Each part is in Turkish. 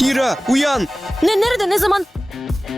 Hira uyan. Ne nerede ne zaman?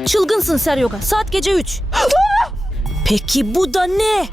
Çılgınsın Seryoga. Saat gece 3. Peki bu da ne?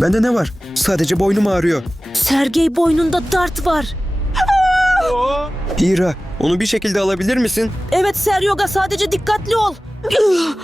Bende ne var? Sadece boynum ağrıyor. Sergey boynunda dart var. Hira onu bir şekilde alabilir misin? Evet Seryoga sadece dikkatli ol.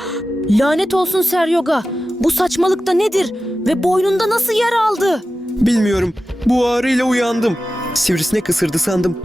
Lanet olsun Seryoga. Bu saçmalık da nedir? Ve boynunda nasıl yer aldı? Bilmiyorum. Bu ağrıyla uyandım. Sivrisinek ısırdı sandım.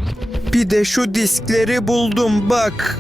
Bir de şu diskleri buldum bak.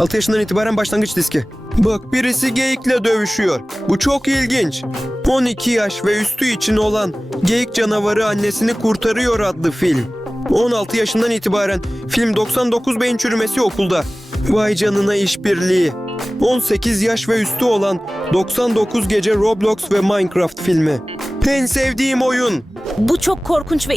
6 yaşından itibaren başlangıç diski. Bak birisi geyikle dövüşüyor. Bu çok ilginç. 12 yaş ve üstü için olan Geyik Canavarı Annesini Kurtarıyor adlı film. 16 yaşından itibaren film 99 beyin çürümesi okulda. Vay canına işbirliği. 18 yaş ve üstü olan 99 gece Roblox ve Minecraft filmi. En sevdiğim oyun. Bu çok korkunç ve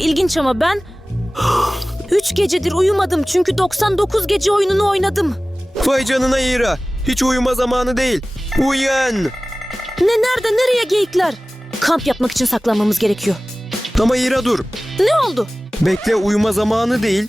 ilginç ama ben... Üç gecedir uyumadım çünkü 99 gece oyununu oynadım. Vay canına Hira. Hiç uyuma zamanı değil. Uyan. Ne nerede nereye geyikler? Kamp yapmak için saklanmamız gerekiyor. Ama Hira dur. Ne oldu? Bekle uyuma zamanı değil.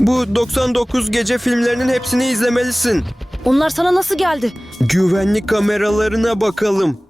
Bu 99 gece filmlerinin hepsini izlemelisin. Onlar sana nasıl geldi? Güvenlik kameralarına bakalım.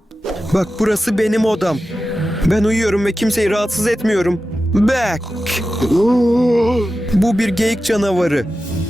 Bak burası benim odam. Ben uyuyorum ve kimseyi rahatsız etmiyorum. Back. Bu bir geyik canavarı.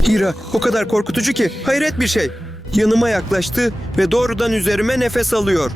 Hira o kadar korkutucu ki hayret bir şey. Yanıma yaklaştı ve doğrudan üzerime nefes alıyor.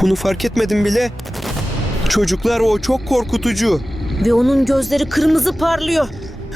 Bunu fark etmedim bile. Çocuklar o çok korkutucu. Ve onun gözleri kırmızı parlıyor.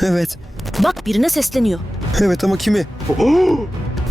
Evet, Bak birine sesleniyor. evet ama kimi?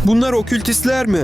Bunlar okültistler mi?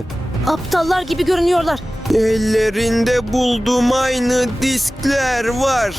Aptallar gibi görünüyorlar. Ellerinde buldum aynı diskler var.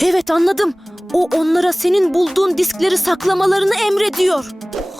Evet anladım. O onlara senin bulduğun diskleri saklamalarını emrediyor.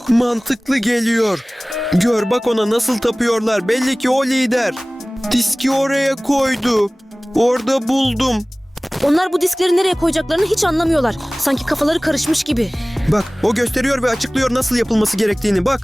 Mantıklı geliyor. Gör bak ona nasıl tapıyorlar. Belli ki o lider. Diski oraya koydu. Orada buldum. Onlar bu diskleri nereye koyacaklarını hiç anlamıyorlar. Sanki kafaları karışmış gibi. Bak o gösteriyor ve açıklıyor nasıl yapılması gerektiğini. Bak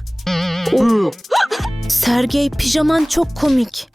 Sergey pijaman çok komik.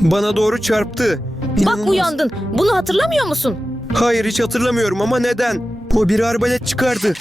bana doğru çarptı. Bak İnanılmaz. uyandın. Bunu hatırlamıyor musun? Hayır hiç hatırlamıyorum ama neden? O bir arbalet çıkardı.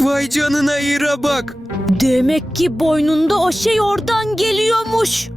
Vay canına ira bak. Demek ki boynunda o şey oradan geliyormuş.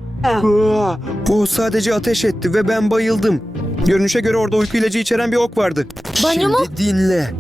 O sadece ateş etti ve ben bayıldım. Görünüşe göre orada uyku ilacı içeren bir ok vardı. Banyo Şimdi mu? dinle.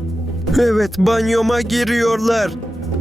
Evet banyoma giriyorlar.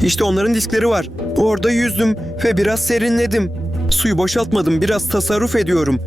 İşte onların diskleri var. Orada yüzdüm ve biraz serinledim. Suyu boşaltmadım biraz tasarruf ediyorum.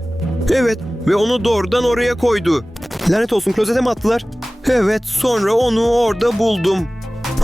Evet ve onu doğrudan oraya koydu. Lanet olsun klozete mi attılar? Evet sonra onu orada buldum.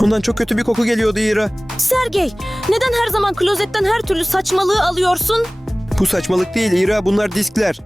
Ondan çok kötü bir koku geliyordu İra. Sergey, neden her zaman klozetten her türlü saçmalığı alıyorsun? Bu saçmalık değil İra bunlar diskler.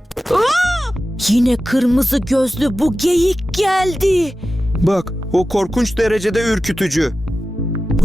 Yine kırmızı gözlü bu geyik geldi. Bak o korkunç derecede ürkütücü.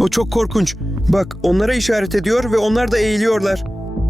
O çok korkunç. Bak onlara işaret ediyor ve onlar da eğiliyorlar.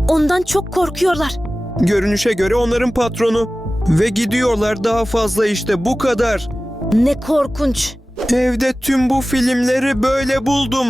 Ondan çok korkuyorlar. Görünüşe göre onların patronu. Ve gidiyorlar daha fazla işte bu kadar. Ne korkunç. Evde tüm bu filmleri böyle buldum.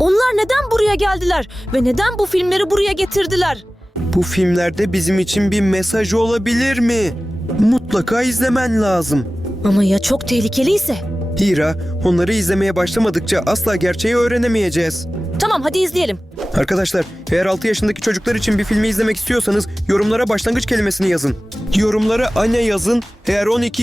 Onlar neden buraya geldiler ve neden bu filmleri buraya getirdiler? Bu filmlerde bizim için bir mesaj olabilir mi? Mutlaka izlemen lazım. Ama ya çok tehlikeliyse? Hira, onları izlemeye başlamadıkça asla gerçeği öğrenemeyeceğiz. Tamam hadi izleyelim. Arkadaşlar, eğer 6 yaşındaki çocuklar için bir filmi izlemek istiyorsanız yorumlara başlangıç kelimesini yazın. Yorumlara anne yazın eğer 12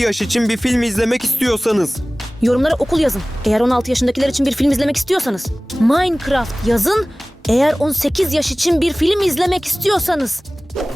yaş için bir film izlemek istiyorsanız. Yorumlara okul yazın. Eğer 16 yaşındakiler için bir film izlemek istiyorsanız. Minecraft yazın. Eğer 18 yaş için bir film izlemek istiyorsanız.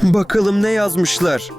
Bakalım ne yazmışlar.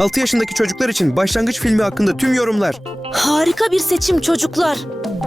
6 yaşındaki çocuklar için başlangıç filmi hakkında tüm yorumlar. Harika bir seçim çocuklar.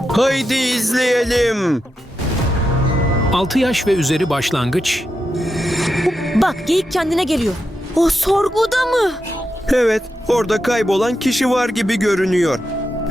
Haydi izleyelim. 6 yaş ve üzeri başlangıç, Bak geyik kendine geliyor. O sorguda mı? Evet, orada kaybolan kişi var gibi görünüyor.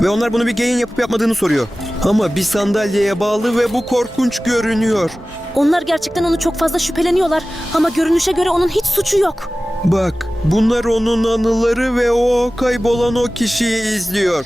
Ve onlar bunu bir geyin yapıp yapmadığını soruyor. Ama bir sandalyeye bağlı ve bu korkunç görünüyor. Onlar gerçekten onu çok fazla şüpheleniyorlar. Ama görünüşe göre onun hiç suçu yok. Bak, bunlar onun anıları ve o kaybolan o kişiyi izliyor.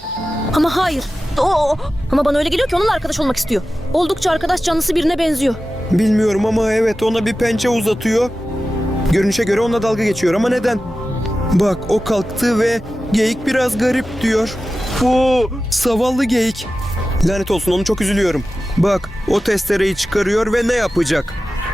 Ama hayır. O, o- Ama bana öyle geliyor ki onunla arkadaş olmak istiyor. Oldukça arkadaş canlısı birine benziyor. Bilmiyorum ama evet ona bir pençe uzatıyor. Görünüşe göre onunla dalga geçiyor ama neden? Bak o kalktı ve geyik biraz garip diyor. Oo, zavallı geyik. Lanet olsun onu çok üzülüyorum. Bak o testereyi çıkarıyor ve ne yapacak?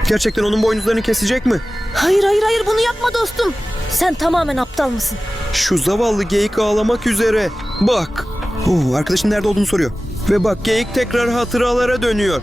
Gerçekten onun boynuzlarını kesecek mi? Hayır hayır hayır bunu yapma dostum. Sen tamamen aptal mısın? Şu zavallı geyik ağlamak üzere. Bak. Oo, arkadaşın nerede olduğunu soruyor. Ve bak geyik tekrar hatıralara dönüyor.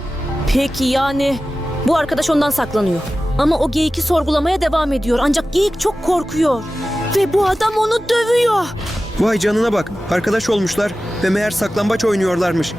Peki yani bu arkadaş ondan saklanıyor. Ama o geyiki sorgulamaya devam ediyor. Ancak geyik çok korkuyor. Ve bu adam onu dövüyor. Vay canına bak. Arkadaş olmuşlar ve meğer saklambaç oynuyorlarmış.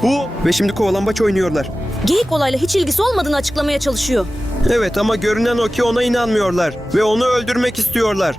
ve şimdi kovalambaç oynuyorlar. Geyik olayla hiç ilgisi olmadığını açıklamaya çalışıyor. Evet ama görünen o ki ona inanmıyorlar ve onu öldürmek istiyorlar.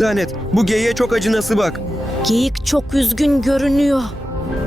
Lanet bu geyiğe çok acınası bak. Geyik çok üzgün görünüyor.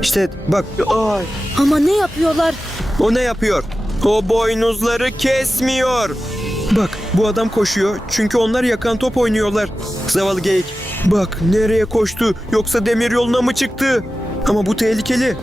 İşte bak ay. Ama ne yapıyorlar? O ne yapıyor? O boynuzları kesmiyor. Bak bu adam koşuyor çünkü onlar yakan top oynuyorlar. Zavallı geyik. Bak nereye koştu yoksa demir yoluna mı çıktı? Ama bu tehlikeli.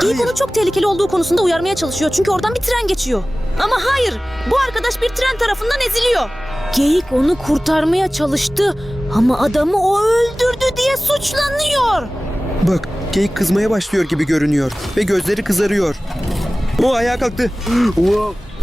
Geyik onu çok tehlikeli olduğu konusunda uyarmaya çalışıyor. Çünkü oradan bir tren geçiyor. Ama hayır, bu arkadaş bir tren tarafından eziliyor. Geyik onu kurtarmaya çalıştı ama adamı o öldürdü diye suçlanıyor. Bak geyik kızmaya başlıyor gibi görünüyor ve gözleri kızarıyor. O ayağa kalktı.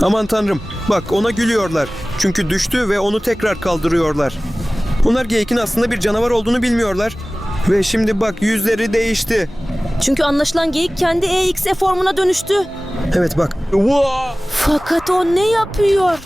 Aman tanrım bak ona gülüyorlar. Çünkü düştü ve onu tekrar kaldırıyorlar. Onlar geyikin aslında bir canavar olduğunu bilmiyorlar. Ve şimdi bak yüzleri değişti. Çünkü anlaşılan geyik kendi EXE formuna dönüştü. Evet bak. Fakat o ne yapıyor?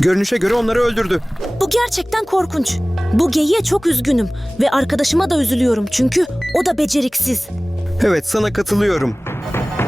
Görünüşe göre onları öldürdü. Bu gerçekten korkunç. Bu geyiğe çok üzgünüm ve arkadaşıma da üzülüyorum çünkü o da beceriksiz. Evet sana katılıyorum.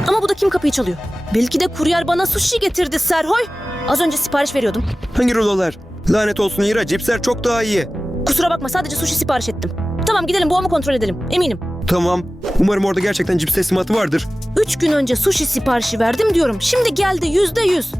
Ama bu da kim kapıyı çalıyor? Belki de kuryer bana sushi getirdi Serhoy. Az önce sipariş veriyordum. Hangi rulolar? Lanet olsun Ira cipsler çok daha iyi. Kusura bakma sadece sushi sipariş ettim. Tamam gidelim boğamı kontrol edelim. Eminim. Tamam. Umarım orada gerçekten cips teslimatı vardır. Üç gün önce sushi siparişi verdim diyorum. Şimdi geldi yüzde yüz.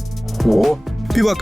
Bir bak.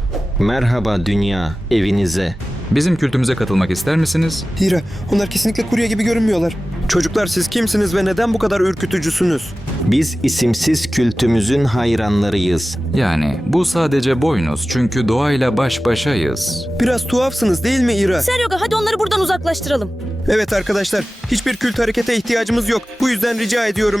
Merhaba dünya, evinize. Bizim kültümüze katılmak ister misiniz? Hira, onlar kesinlikle kurye gibi görünmüyorlar. Çocuklar siz kimsiniz ve neden bu kadar ürkütücüsünüz? Biz isimsiz kültümüzün hayranlarıyız. Yani bu sadece boynuz çünkü doğayla baş başayız. Biraz tuhafsınız değil mi Ira? Seryoga hadi onları buradan uzaklaştıralım. Evet arkadaşlar, hiçbir kült harekete ihtiyacımız yok. Bu yüzden rica ediyorum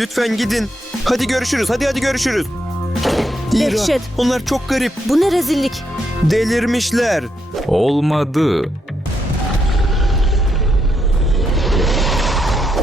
lütfen gidin. Hadi görüşürüz, hadi hadi görüşürüz. İra, Dehşet. onlar çok garip. Bu ne rezillik. Delirmişler. Olmadı.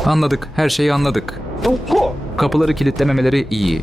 Anladık, her şeyi anladık. Kapıları kilitlememeleri iyi.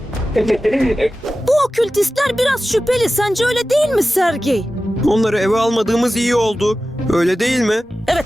Bu okültistler biraz şüpheli. Sence öyle değil mi Sergey? Onları eve almadığımız iyi oldu. Öyle değil mi? Evet.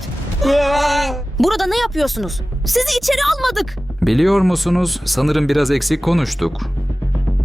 Burada ne yapıyorsunuz? Sizi içeri almadık. Biliyor musunuz, sanırım biraz eksik konuştuk.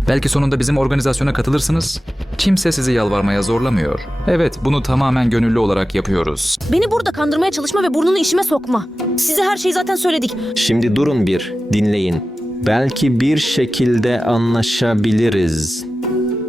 Belki sonunda bizim organizasyona katılırsınız. Kimse sizi yalvarmaya zorlamıyor. Evet, bunu tamamen gönüllü olarak yapıyoruz. Beni burada kandırmaya çalışma ve burnunu işime sokma. Size her şeyi zaten söyledik. Şimdi durun bir, dinleyin. Belki bir şekilde anlaşabiliriz.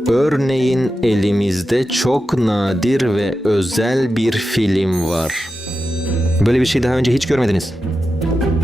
Örneğin elimizde çok nadir ve özel bir film var. Böyle bir şey daha önce hiç görmediniz.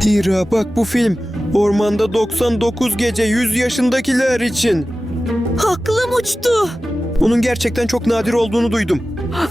İra bak bu film. Ormanda 99 gece 100 yaşındakiler için. Aklım uçtu. Onun gerçekten çok nadir olduğunu duydum.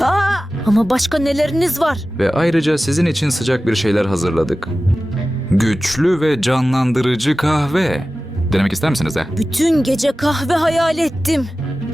Aa, ama başka neleriniz var? Ve ayrıca sizin için sıcak bir şeyler hazırladık. Güçlü ve canlandırıcı kahve. Denemek ister misiniz de? Bütün gece kahve hayal ettim.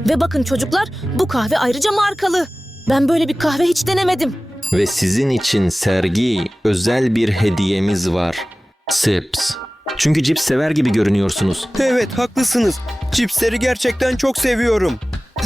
Ve bakın çocuklar bu kahve ayrıca markalı. Ben böyle bir kahve hiç denemedim. Ve sizin için sergi özel bir hediyemiz var. Sips. Çünkü cips sever gibi görünüyorsunuz. Evet haklısınız. Cipsleri gerçekten çok seviyorum.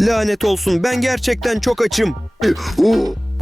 Lanet olsun ben gerçekten çok açım.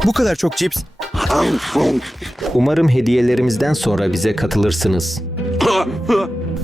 Bu kadar çok cips. Umarım hediyelerimizden sonra bize katılırsınız.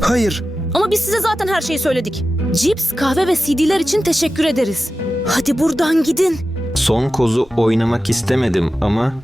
Hayır. Ama biz size zaten her şeyi söyledik. Cips, kahve ve CD'ler için teşekkür ederiz. Hadi buradan gidin. Son kozu oynamak istemedim ama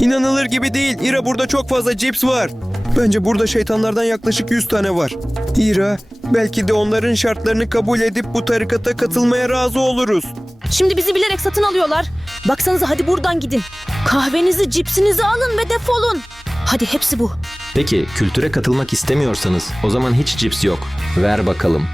İnanılır gibi değil. İra burada çok fazla cips var. Bence burada şeytanlardan yaklaşık 100 tane var. İra, belki de onların şartlarını kabul edip bu tarikata katılmaya razı oluruz. Şimdi bizi bilerek satın alıyorlar. Baksanıza hadi buradan gidin. Kahvenizi, cipsinizi alın ve defolun. Hadi hepsi bu. Peki kültüre katılmak istemiyorsanız o zaman hiç cips yok. Ver bakalım.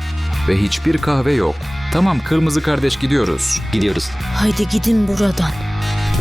Ve hiçbir kahve yok. Tamam kırmızı kardeş gidiyoruz. Gidiyoruz. Haydi gidin buradan.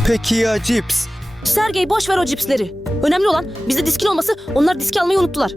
Peki ya cips? Sergey boş ver o cipsleri. Önemli olan bizde diskin olması onlar diski almayı unuttular.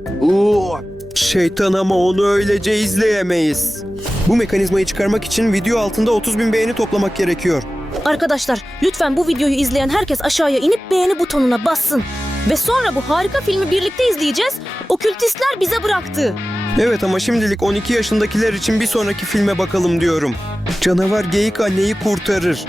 Şeytan ama onu öylece izleyemeyiz. Bu mekanizmayı çıkarmak için video altında 30 bin beğeni toplamak gerekiyor. Arkadaşlar lütfen bu videoyu izleyen herkes aşağıya inip beğeni butonuna bassın. Ve sonra bu harika filmi birlikte izleyeceğiz. Okültistler bize bıraktı. Evet ama şimdilik 12 yaşındakiler için bir sonraki filme bakalım diyorum. Canavar geyik anneyi kurtarır.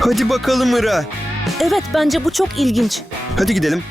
Hadi bakalım Ira. Evet bence bu çok ilginç. Hadi gidelim.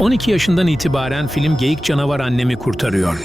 12 yaşından itibaren film Geyik Canavar Annemi Kurtarıyor.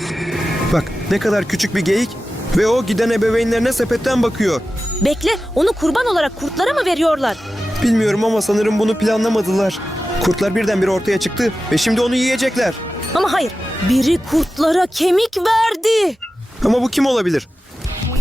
Bak ne kadar küçük bir geyik ve o giden ebeveynlerine sepetten bakıyor. Bekle onu kurban olarak kurtlara mı veriyorlar? Bilmiyorum ama sanırım bunu planlamadılar. Kurtlar birdenbire ortaya çıktı ve şimdi onu yiyecekler. Ama hayır biri kurtlara kemik verdi. Ama bu kim olabilir?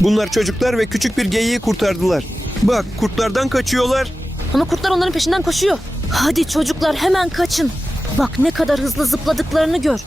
Bunlar çocuklar ve küçük bir geyiği kurtardılar. Bak kurtlardan kaçıyorlar. Ama kurtlar onların peşinden koşuyor. Hadi çocuklar hemen kaçın. Bak ne kadar hızlı zıpladıklarını gör.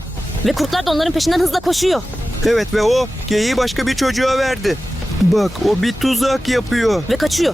Ve kurtlar da onların peşinden hızla koşuyor. Evet ve o geyiği başka bir çocuğa verdi. Bak o bir tuzak yapıyor. Ve kaçıyor.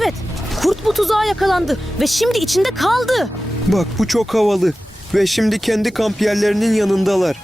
Evet kurt bu tuzağa yakalandı ve şimdi içinde kaldı. Bak bu çok havalı. Ve şimdi kendi kamp yerlerinin yanındalar.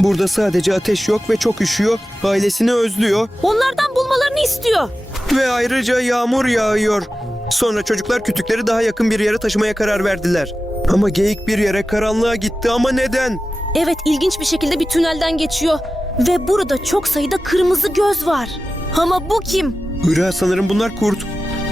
Burada sadece ateş yok ve çok üşüyor. Ailesini özlüyor. Onlardan bulmalarını istiyor. Ve ayrıca yağmur yağıyor. Sonra çocuklar kütükleri daha yakın bir yere taşımaya karar verdiler. Ama geyik bir yere karanlığa gitti ama neden? Evet ilginç bir şekilde bir tünelden geçiyor. Ve burada çok sayıda kırmızı göz var. Ama bu kim? Hıra sanırım bunlar kurt.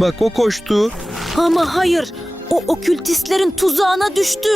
Bak o koştu. Ama hayır. O okültistlerin tuzağına düştü.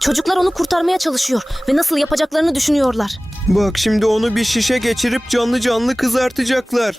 Çocuklar onu kurtarmaya çalışıyor ve nasıl yapacaklarını düşünüyorlar. Bak şimdi onu bir şişe geçirip canlı canlı kızartacaklar.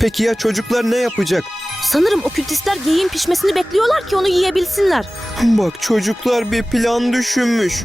Peki ya çocuklar ne yapacak? Sanırım okültistler geyiğin pişmesini bekliyorlar ki onu yiyebilsinler. Bak çocuklar bir plan düşünmüş.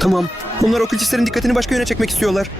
Tamam. Onlar okültistlerin dikkatini başka yöne çekmek istiyorlar.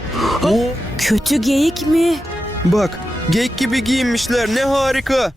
Kötü geyik mi? Bak geyik gibi giyinmişler ne harika.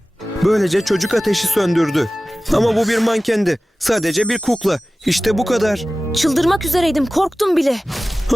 Böylece çocuk ateşi söndürdü. Ama bu bir mankendi. Sadece bir kukla. İşte bu kadar. Çıldırmak üzereydim korktum bile.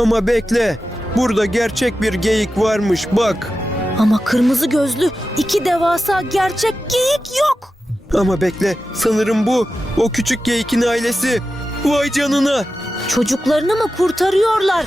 Ama bekle. Burada gerçek bir geyik varmış bak. Ama kırmızı gözlü iki devasa gerçek geyik yok. Ama bekle. Sanırım bu. O küçük geyikin ailesi. Vay canına. Çocuklarını mı kurtarıyorlar?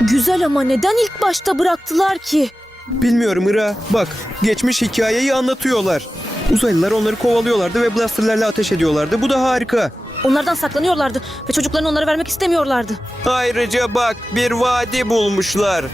Güzel ama neden ilk başta bıraktılar ki? Bilmiyorum Ira. Bak geçmiş hikayeyi anlatıyorlar. Uzaylılar onları kovalıyorlardı ve blasterlerle ateş ediyorlardı. Bu da harika. Onlardan saklanıyorlardı ve çocuklarını onlara vermek istemiyorlardı. Ayrıca bak bir vadi bulmuşlar.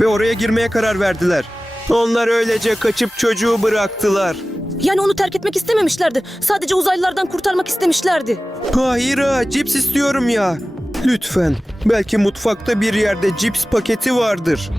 Ve oraya girmeye karar verdiler. Onlar öylece kaçıp çocuğu bıraktılar. Yani onu terk etmek istememişlerdi. Sadece uzaylılardan kurtarmak istemişlerdi. Hayır ha, cips istiyorum ya. Lütfen. Belki mutfakta bir yerde cips paketi vardır.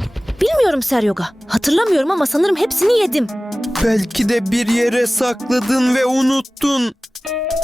Bilmiyorum Seryoga. Hatırlamıyorum ama sanırım hepsini yedim. Belki de bir yere sakladın ve unuttun.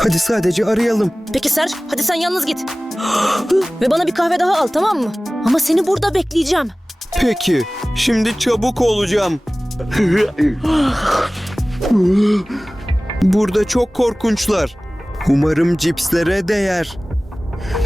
Hadi sadece arayalım. Peki Serj, hadi sen yalnız git. ve bana bir kahve daha al tamam mı? Ama seni burada bekleyeceğim. Peki, şimdi çabuk olacağım. Burada çok korkunçlar. Umarım cipslere değer.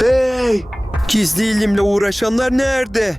Hey! Gizli ilimle uğraşanlar nerede?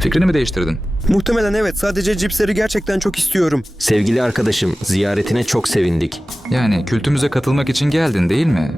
Fikrini mi değiştirdin? Muhtemelen evet. Sadece cipsleri gerçekten çok istiyorum. Sevgili arkadaşım, ziyaretine çok sevindik. Yani kültümüze katılmak için geldin değil mi?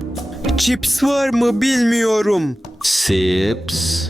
Cips var mı bilmiyorum. Sips.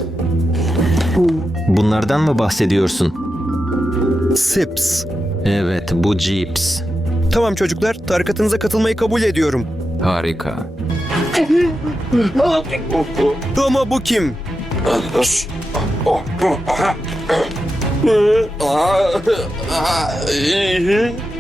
Bunlardan mı bahsediyorsun? Sips. Evet, bu cips. Tamam çocuklar, tarikatınıza katılmayı kabul ediyorum. Harika. Ama bu kim?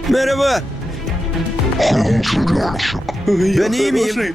Merhaba. Ben iyi miyim?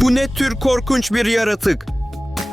Bu ne tür korkunç bir yaratık?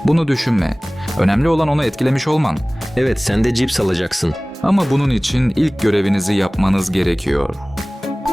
Bunu düşünme. Önemli olan onu etkilemiş olman. Evet, sen de cips alacaksın. Ama bunun için ilk görevinizi yapmanız gerekiyor.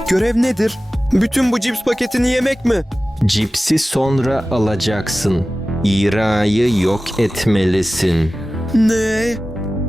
Görev nedir? Bütün bu cips paketini yemek mi? Cipsi sonra alacaksın. İra'yı yok etmelisin. Ne?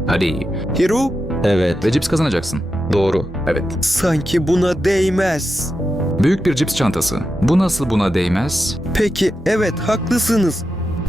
Hadi. Hiru? Evet, Ve cips kazanacaksın. doğru. Evet. Sanki buna değmez. Büyük bir cips çantası. Bu nasıl buna değmez? Peki, evet haklısınız.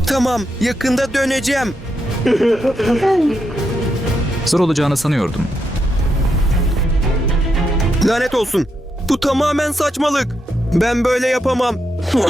Tamam, yakında döneceğim. Zor olacağını sanıyordum. Lanet olsun. Bu Bu tamamen saçmalık. Ben böyle yapamam.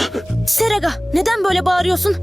Serega neden böyle bağırıyorsun?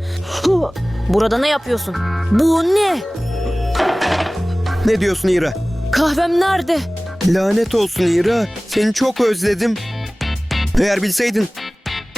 Burada ne yapıyorsun? Bu ne? Ne diyorsun İra? Kahvem nerede? Lanet olsun İra. Seni çok özledim. Eğer bilseydin.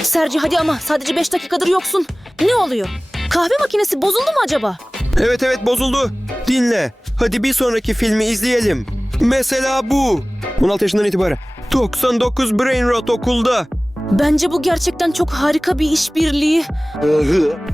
Serci hadi ama sadece 5 dakikadır yoksun. Ne oluyor? Kahve makinesi bozuldu mu acaba? Evet evet bozuldu. Dinle. Hadi bir sonraki filmi izleyelim. Mesela bu. 16 yaşından itibaren. 99 Brain Rot okulda. Bence bu gerçekten çok harika bir işbirliği.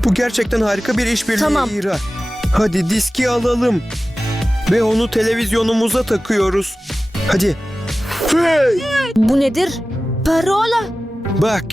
Bu gerçekten harika bir işbirliği Tamam. İra. Hadi diski alalım. Ve onu televizyonumuza takıyoruz. Hadi. Hey! Bu nedir? Parola. Bak.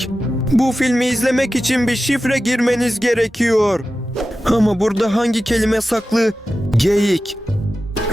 Bu filmi izlemek için bir şifre girmeniz gerekiyor. Ama burada hangi kelime saklı? Geyik.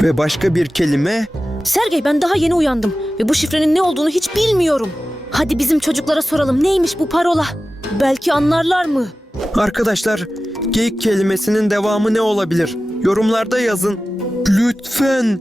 Ve başka bir kelime Sergey ben daha yeni uyandım ve bu şifrenin ne olduğunu hiç bilmiyorum. Hadi bizim çocuklara soralım neymiş bu parola? Belki anlarlar mı? Arkadaşlar, geyik kelimesinin devamı ne olabilir? Yorumlarda yazın. Lütfen.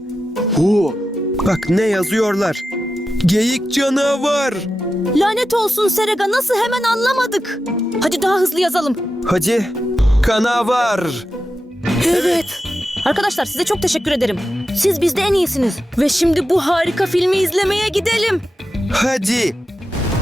Bak ne yazıyorlar. Geyik canavar. Lanet olsun Serega nasıl hemen anlamadık? Hadi daha hızlı yazalım. Hadi. Kanavar. Evet. Arkadaşlar size çok teşekkür ederim. Siz bizde en iyisiniz. Ve şimdi bu harika filmi izlemeye gidelim. Hadi.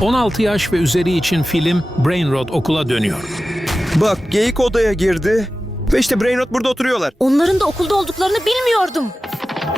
16 yaş ve üzeri için film Brain Rot okula dönüyor. Bak geyik odaya girdi. Ve işte Brainrot burada oturuyorlar. Onların da okulda olduklarını bilmiyordum.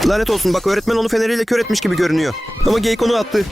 Lanet olsun bak öğretmen onu feneriyle kör etmiş gibi görünüyor. Ama geyik onu attı.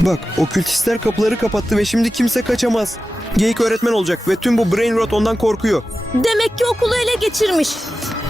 Bak okültistler kapıları kapattı ve şimdi kimse kaçamaz. Geyik öğretmen olacak ve tüm bu Brainrot ondan korkuyor. Demek ki okulu ele geçirmiş.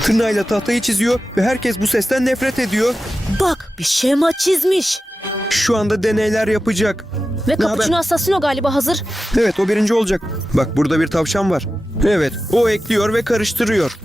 Tırnağıyla tahtayı çiziyor ve herkes bu sesten nefret ediyor. Bak bir şema çizmiş. Şu anda deneyler yapacak. Ve? Capuchino Assassino galiba hazır. Evet o birinci olacak. Bak burada bir tavşan var. Evet o ekliyor ve karıştırıyor.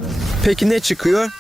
Peki ne çıkıyor?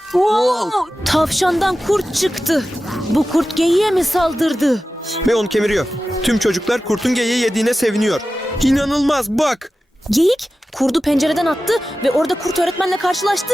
Tavşandan kurt çıktı. Bu kurt geyiğe mi saldırdı? Ve onu kemiriyor. Tüm çocuklar kurtun geyiği yediğine seviniyor. İnanılmaz bak. Geyik kurdu pencereden attı ve orada kurt öğretmenle karşılaştı.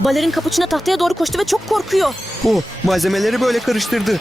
Balerin kapuçina tahtaya doğru koştu ve çok korkuyor. O malzemeleri böyle karıştırdı.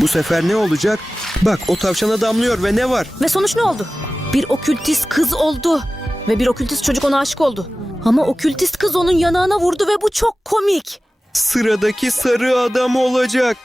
Bu sefer ne olacak? Bak o tavşana damlıyor ve ne var? Ve sonuç ne oldu? Bir okültist kız oldu. Ve bir okültist çocuk ona aşık oldu. Ama okültist kız onun yanağına vurdu ve bu çok komik. Sıradaki sarı adam olacak.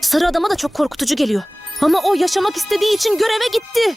Sarı adama da çok korkutucu geliyor. Ama o yaşamak istediği için göreve gitti.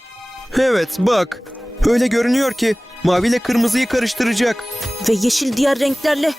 Evet bak. Öyle görünüyor ki mavi ile kırmızıyı karıştıracak. Ve yeşil diğer renklerle.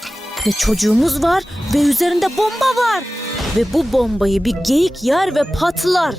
Ve çocuğumuz var ve üzerinde bomba var. Ve bu bombayı bir geyik yer ve patlar.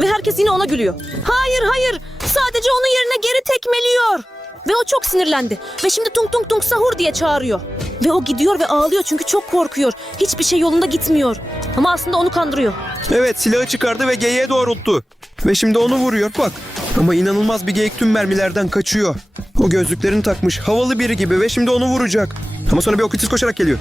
Ve herkes yine ona gülüyor. Hayır hayır sadece onun yerine geri tekmeliyor. Ve o çok sinirlendi. Ve şimdi tung tung tung sahur diye çağırıyor. Ve o gidiyor ve ağlıyor çünkü çok korkuyor. Hiçbir şey yolunda gitmiyor. Ama aslında onu kandırıyor. Evet silahı çıkardı ve geyiğe doğrulttu. Ve şimdi onu vuruyor bak. Ama inanılmaz bir geyik tüm mermilerden kaçıyor. O gözlüklerini takmış havalı biri gibi ve şimdi onu vuracak. Ama sonra bir okültist koşarak geliyor.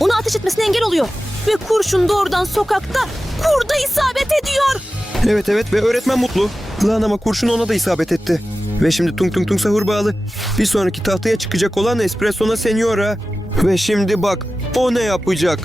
Onu ateş etmesine engel oluyor. Ve kurşun doğrudan sokakta kurda isabet ediyor. Evet evet ve öğretmen mutlu. Lan ama kurşun ona da isabet etti. Ve şimdi tung tung tung sahur bağlı. Bir sonraki tahtaya çıkacak olan Espresso'na Seniora. Ve şimdi bak o ne yapacak?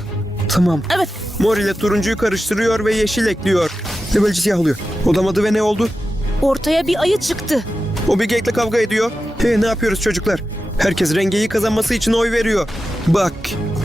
Tamam. Evet Mor ile turuncuyu karıştırıyor ve yeşil ekliyor. Ve böylece siyah oluyor. Odamadı ve ne oldu? ortaya bir ayı çıktı. O bir geyikle kavga ediyor. He ne yapıyoruz çocuklar? Herkes rengeyi kazanması için oy veriyor. Bak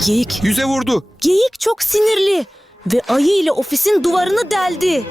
Geyik yüze vurdu. Geyik çok sinirli ve ayı ile ofisin duvarını deldi.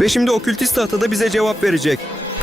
Ve şimdi okültist tahtada bize cevap verecek.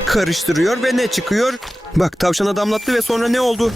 Karıştırıyor ve ne çıkıyor? Bak tavşana damlattı ve sonra ne oldu?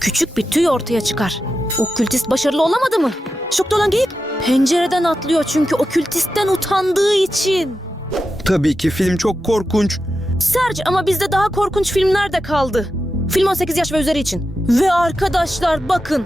Küçük bir tüy ortaya çıkar. Okültist başarılı olamadı mı? Şokta olan geyik pencereden atlıyor çünkü okültistten utandığı için. Tabii ki film çok korkunç. Serge ama bizde daha korkunç filmler de kaldı. Film 18 yaş ve üzeri için. Ve arkadaşlar bakın.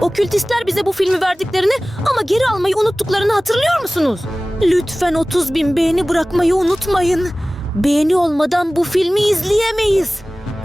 Okültistler bize bu filmi verdiklerini ama geri almayı unuttuklarını hatırlıyor musunuz? Lütfen 30 bin beğeni bırakmayı unutmayın. Beğeni olmadan bu filmi izleyemeyiz.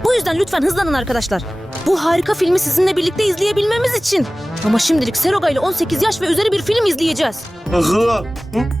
Bu yüzden lütfen hızlanın arkadaşlar. Bu harika filmi sizinle birlikte izleyebilmemiz için. Ama şimdilik Seroga ile 18 yaş ve üzeri bir film izleyeceğiz.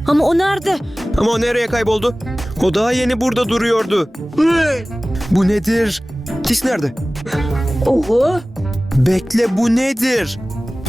Ama o nerede? Ama o nereye kayboldu? O daha yeni burada duruyordu. Bu nedir? Disk nerede? Oho. Bekle bu nedir?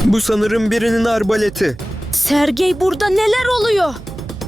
Bu sanırım birinin arbaleti. Sergey burada neler oluyor?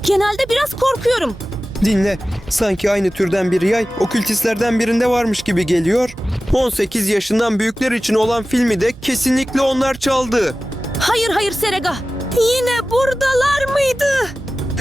Genelde biraz korkuyorum. Dinle. Sanki aynı türden bir yay okültistlerden birinde varmış gibi geliyor. 18 yaşından büyükler için olan filmi de kesinlikle onlar çaldı. Hayır hayır Serega. Yine buradalar mıydı?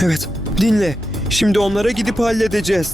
Evet, dinle. Şimdi onlara gidip halledeceğiz.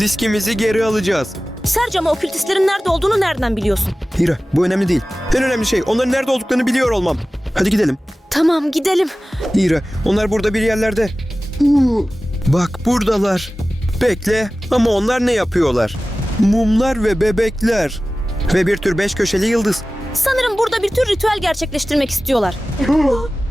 Diskimizi geri alacağız. Serca ama okültistlerin nerede olduğunu nereden biliyorsun? Hira, bu önemli değil. En önemli şey onların nerede olduklarını biliyor olmam. Hadi gidelim. Tamam gidelim. Hira, onlar burada bir yerlerde. Huu, Bak buradalar. Bekle ama onlar ne yapıyorlar? Mumlar ve bebekler. Ve bir tür beş köşeli yıldız. Sanırım burada bir tür ritüel gerçekleştirmek istiyorlar.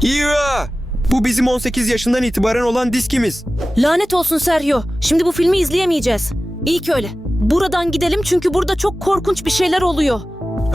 Hira! Bu bizim 18 yaşından itibaren olan diskimiz. Lanet olsun Sergio. Şimdi bu filmi izleyemeyeceğiz. İyi ki öyle. Buradan gidelim çünkü burada çok korkunç bir şeyler oluyor.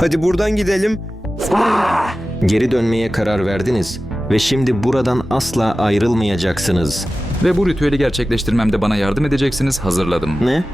Hadi buradan gidelim. Geri dönmeye karar verdiniz ve şimdi buradan asla ayrılmayacaksınız. Ve bu ritüeli gerçekleştirmemde bana yardım edeceksiniz hazırladım. Ne?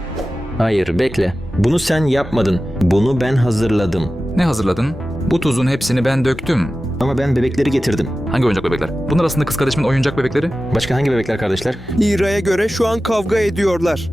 Hayır, bekle. Bunu sen yapmadın. Bunu ben hazırladım. Ne hazırladın? Bu tuzun hepsini ben döktüm. Ama ben bebekleri getirdim. Hangi oyuncak bebekler? Bunlar aslında kız kardeşimin oyuncak bebekleri. Başka hangi bebekler kardeşler? Hira'ya göre şu an kavga ediyorlar.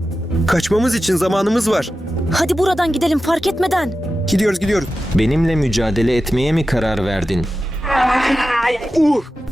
Kaçmamız için zamanımız var. Hadi buradan gidelim fark etmeden. Gidiyoruz gidiyoruz. Benimle mücadele etmeye mi karar verdin?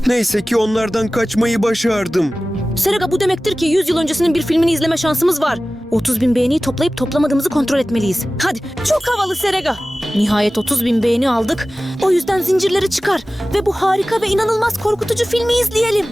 Neyse ki onlardan kaçmayı başardım. Serega bu demektir ki 100 yıl öncesinin bir filmini izleme şansımız var. 30 bin beğeniyi toplayıp toplamadığımızı kontrol etmeliyiz. Hadi çok havalı Serega. Nihayet 30 bin beğeni aldık. O yüzden zincirleri çıkar ve bu harika ve inanılmaz korkutucu filmi izleyelim.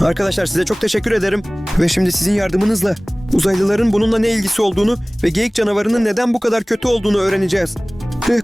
Arkadaşlar size çok teşekkür ederim. Ve şimdi sizin yardımınızla uzaylıların bununla ne ilgisi olduğunu ve geyik canavarının neden bu kadar kötü olduğunu öğreneceğiz.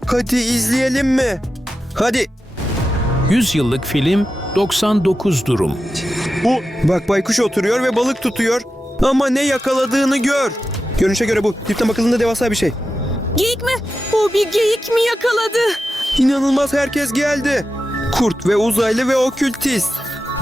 Hadi izleyelim mi? Hadi. 100 yıllık film 99 durum. Bak baykuş oturuyor ve balık tutuyor. Ama ne yakaladığını gör. Görünüşe göre bu dipten bakıldığında devasa bir şey. Geyik mi? O bir geyik mi yakaladı? İnanılmaz herkes geldi. Kurt ve uzaylı ve okültist.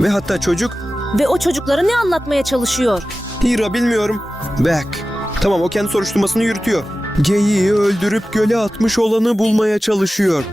Ve hatta çocuk. Ve o çocuklara ne anlatmaya çalışıyor? Hira bilmiyorum. Back. Tamam o kendi soruşturmasını yürütüyor. Geyiği öldürüp göle atmış olanı bulmaya çalışıyor.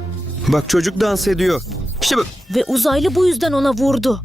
Bak çocuk dans ediyor. İşte bu. Ve uzaylı bu yüzden ona vurdu.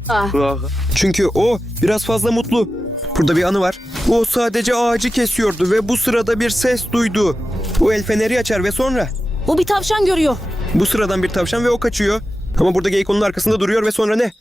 Çünkü o biraz fazla mutlu. Burada bir anı var. O sadece ağacı kesiyordu ve bu sırada bir ses duydu. O el feneri açar ve sonra O bir tavşan görüyor. bu sıradan bir tavşan ve o kaçıyor. Ama burada geyik onun arkasında duruyor ve sonra ne?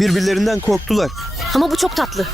Birbirlerinden korktular. Ama bu çok tatlı.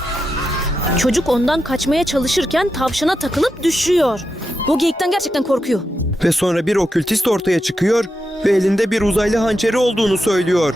Çocuk ondan kaçmaya çalışırken tavşana takılıp düşüyor. O geyikten gerçekten korkuyor. Ve sonra bir okültist ortaya çıkıyor ve elinde bir uzaylı hançeri olduğunu söylüyor.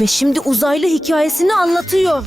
Ve şimdi uzaylı hikayesini anlatıyor.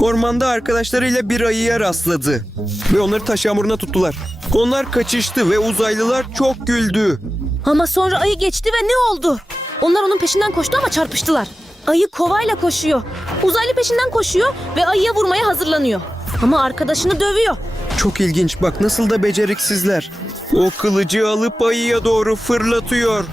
Ormanda arkadaşlarıyla bir ayıya rastladı. Ve onları taş yağmuruna tuttular. Onlar kaçıştı ve uzaylılar çok güldü. Ama sonra ayı geçti ve ne oldu? Onlar onun peşinden koştu ama çarpıştılar. Ayı kovayla koşuyor. Uzaylı peşinden koşuyor ve ayıya vurmaya hazırlanıyor. Ama arkadaşını dövüyor. Çok ilginç bak nasıl da beceriksizler. O kılıcı alıp ayıya doğru fırlatıyor.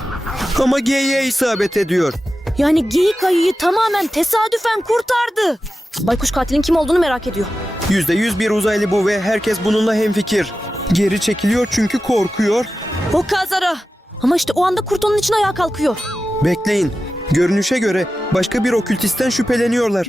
Ama geyiğe isabet ediyor. Yani geyik ayıyı tamamen tesadüfen kurtardı. Baykuş katilin kim olduğunu merak ediyor. Yüzde yüz bir uzaylı bu ve herkes bununla hemfikir. Geri çekiliyor çünkü korkuyor. O kazara. Ama işte o anda kurt onun için ayağa kalkıyor. Bekleyin. Görünüşe göre başka bir okültistten şüpheleniyorlar.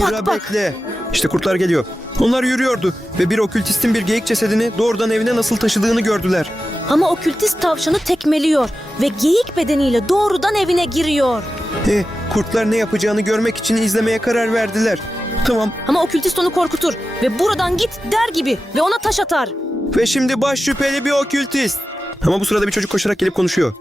Bak, bak. bekle. İşte kurtlar geliyor. Onlar yürüyordu ve bir okültistin bir geyik cesedini doğrudan evine nasıl taşıdığını gördüler. Ama okültist tavşanı tekmeliyor ve geyik bedeniyle doğrudan evine giriyor. E, kurtlar ne yapacağını görmek için izlemeye karar verdiler. Tamam Ama okültist onu korkutur ve buradan git der gibi ve ona taş atar. ve şimdi baş şüpheli bir okültist. Ama bu sırada bir çocuk koşarak gelip konuşuyor.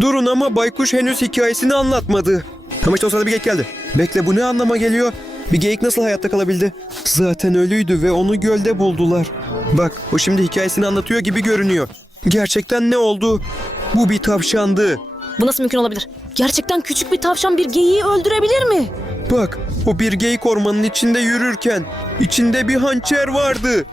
Durun ama baykuş henüz hikayesini anlatmadı. Ama işte o sırada bir geyik geldi. Bekle bu ne anlama geliyor? Bir geyik nasıl hayatta kalabildi? Zaten ölüydü ve onu gölde buldular. Bak o şimdi hikayesini anlatıyor gibi görünüyor. Gerçekten ne oldu? Bu bir tavşandı. Bu nasıl mümkün olabilir? Gerçekten küçük bir tavşan bir geyiği öldürebilir mi? Bak o bir geyik ormanın içinde yürürken içinde bir hançer vardı.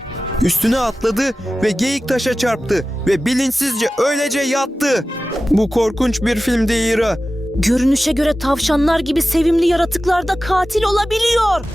Üstüne atladı ve geyik taşa çarptı ve bilinçsizce öylece yattı. Bu korkunç bir filmdi İra. Görünüşe göre tavşanlar gibi sevimli yaratıklar da katil olabiliyor.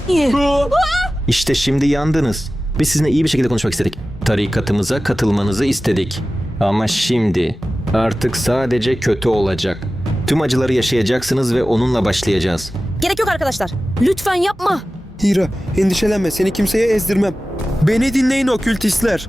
İşte şimdi yandınız. Biz sizinle iyi bir şekilde konuşmak istedik. Tarikatımıza katılmanızı istedik. Ama şimdi artık sadece kötü olacak. Tüm acıları yaşayacaksınız ve onunla başlayacağız. Gerek yok arkadaşlar. Lütfen yapma. Hira endişelenme seni kimseye ezdirmem. Beni dinleyin okültistler.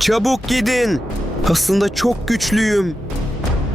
Çabuk gidin. Aslında çok güçlüyüm.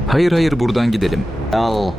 Hayır hayır buradan gidelim. Al.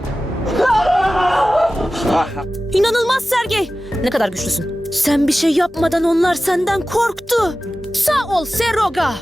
İnanılmaz Sergey. Ne kadar güçlüsün. Sen bir şey yapmadan onlar senden korktu. Sağ ol Seroga.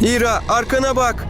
Hira arkana bak.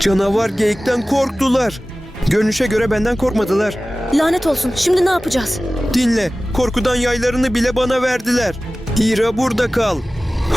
Canavar geyikten korktular. Görünüşe göre benden korkmadılar. Lanet olsun. Şimdi ne yapacağız? Dinle, korkudan yaylarını bile bana verdiler. Hira burada kal.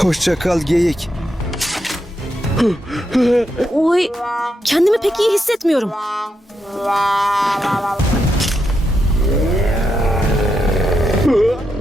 Hoşça kal geyik. Oy. Kendimi pek iyi hissetmiyorum.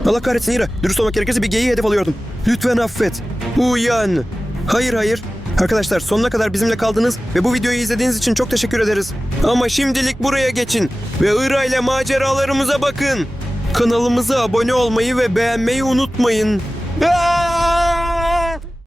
Allah kahretsin Hira. Dürüst olmak gerekirse bir geyiği hedef alıyordum. Lütfen affet. Uyan. Hayır hayır. Arkadaşlar sonuna kadar bizimle kaldınız ve bu videoyu izlediğiniz için çok teşekkür ederiz. Ama şimdilik buraya geçin ve Ira ile maceralarımıza bakın. Kanalımıza abone olmayı ve beğenmeyi unutmayın. Aa!